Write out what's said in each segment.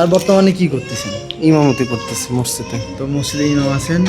আর বর্তমানে কি করতেছেন? ইমামতি করতেছি মসজিদে। তো মসজিদে ইমাম আছেন।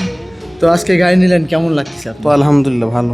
তো আজকে গাড়ি নিলেন কেমন লাগতেছে তো আলহামদুলিল্লাহ ভালো।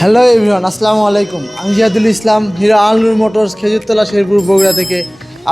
হ্যালো এভরিওয়ান আসসালামু আলাইকুম। আমি জিয়াদুল ইসলাম হিরো আলনুর মোটরস খেজুরতলা শেরপুর বগুড়া থেকে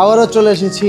আবারও চলে এসেছি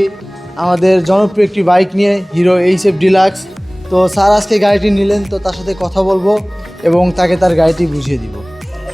আমাদের জনপ্রিয় একটি বাইক নিয়ে হিরো এইচ এফ ডিলাক্স। তো স্যার আজকে গাড়িটি নিলেন তো তার সাথে কথা বলব এবং তাকে তার গাড়িটি বুঝিয়ে দিব।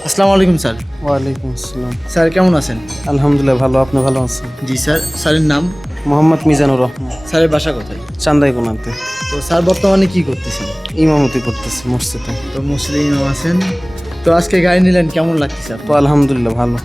আসসালামু আলাইকুম স্যার। ওয়ালাইকুম আসসালাম। স্যার কেমন আছেন? আলহামদুলিল্লাহ ভালো। আপনি ভালো আছেন? জি স্যার স্যারের নাম? মোহাম্মদ মিজানুর রহমান। স্যারের বাসা কোথায়? চান্দাই কোনাতে তো স্যার বর্তমানে কি করতেছেন? ইমামতি করতেছি মসজিদে। তো মসজিদে ইমাম আছেন। তো আজকে গাড়ি নিলেন কেমন লাগতেছে? তো আলহামদুলিল্লাহ ভালো।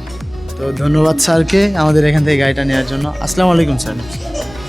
তো ধন্যবাদ স্যারকে আমাদের এখান থেকে গাড়িটা নেওয়ার জন্য। আসসালামু আলাইকুম স্যার।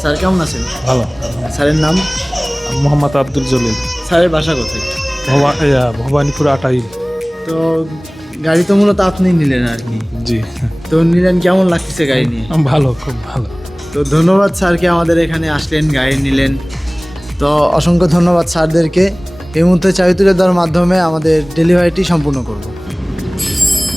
স্যার কেমন আছেন? ভালো। স্যারের নাম? মোহাম্মদ আব্দুল জলিল। স্যারের বাসা কোথায়? ভবানীপুর আটাইল তো গাড়ি তো মূলত আপনি নিলেন আর কি। জি। তো নিলেন কেমন লাগতেছে গাড়ি নিয়ে? ভালো খুব ভালো। তো ধন্যবাদ স্যারকে আমাদের এখানে আসলেন গাড়ি নিলেন। তো অসংখ্য ধন্যবাদ স্যারদেরকে। এই মুহূর্তে চাবি তুলে দেওয়ার মাধ্যমে আমাদের ডেলিভারিটি সম্পূর্ণ করব।